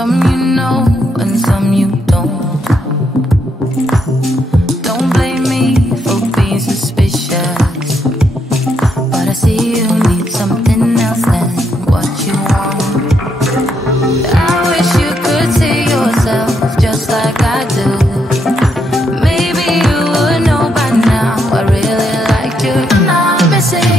some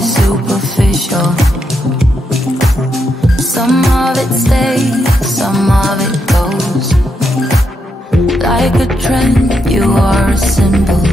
superficial. Some of it stays, some of it goes. Like a trend, you are a symbol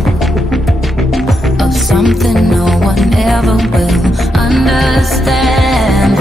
of something no one ever will understand.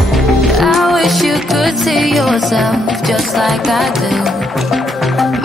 I wish you could see yourself just like I do.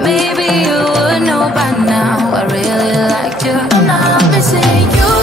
Maybe you would know by now. I really liked you, and I'm missing you.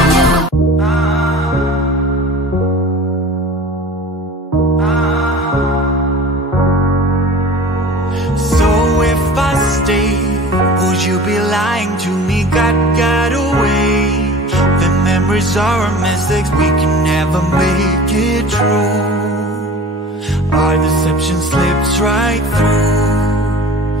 Our mistakes, we can never make it true Our deception slips right through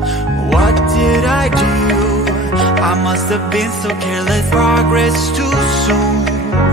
What did I do? I must have been so careless Progress too soon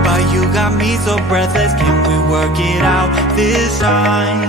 But you got me so breathless Can we work it out this time?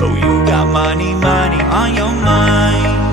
Oh, you got money, money on your mind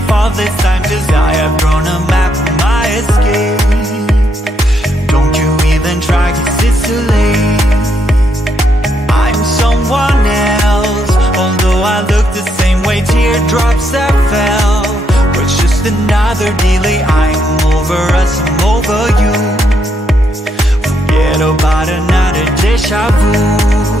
About another deja vu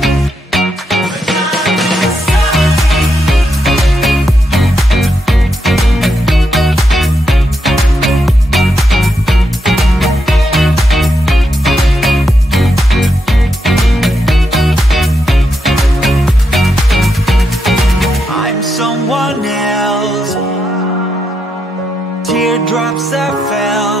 drops that fell.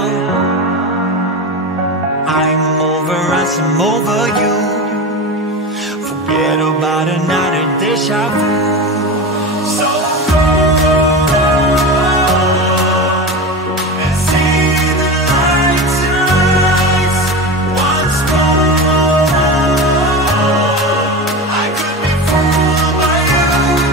I'm over us, I'm over you. Forget about another déjà vu. So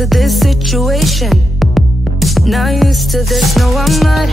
to this situation. Not used to this, no, I'm not.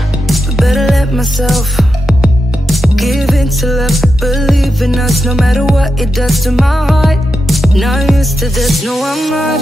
Better let myself give in to love. Believe in us, no matter what it does to my heart. Not used to this, no, I'm not.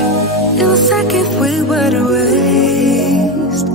It was like if we were to waste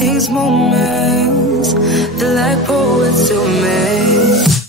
these moments, the like poets to make.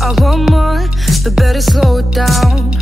I want more, but better slow it down.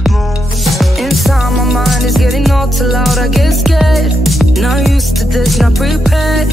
Inside my mind is getting all too loud I get scared, not used to this, not prepared.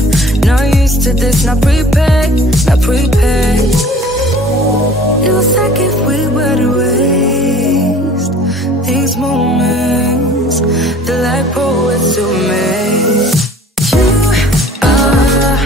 Not used to this, not prepared, not prepared. It was like if we were to waste These moments, the light poets to me You are,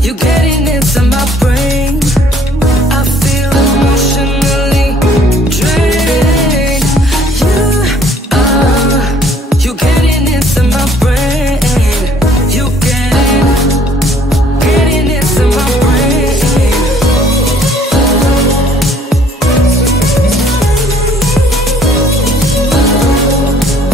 you're getting into my brain.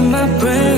to my brain.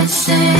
promises.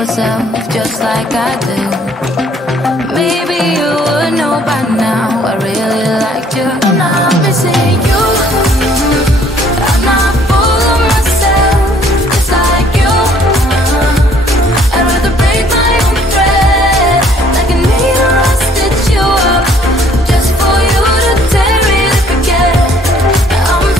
yourself just like I do. Maybe you would know by now. I really liked you. I'm not missing you.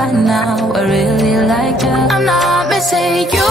by now. I really like you. I'm not missing you.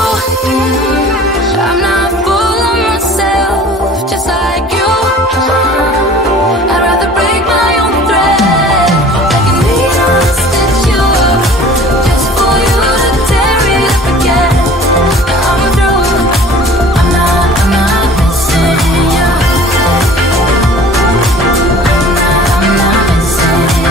I'm not.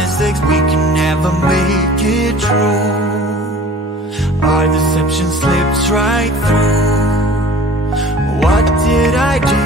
mistakes we can never make it true Our deception slips right through What did I do?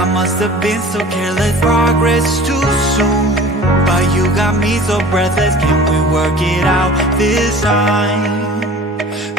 I must have been so careless Progress too soon But you got me so breathless Can we work it out this time?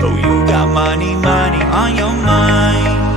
Oh, you got money, money on your mind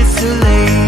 it's too late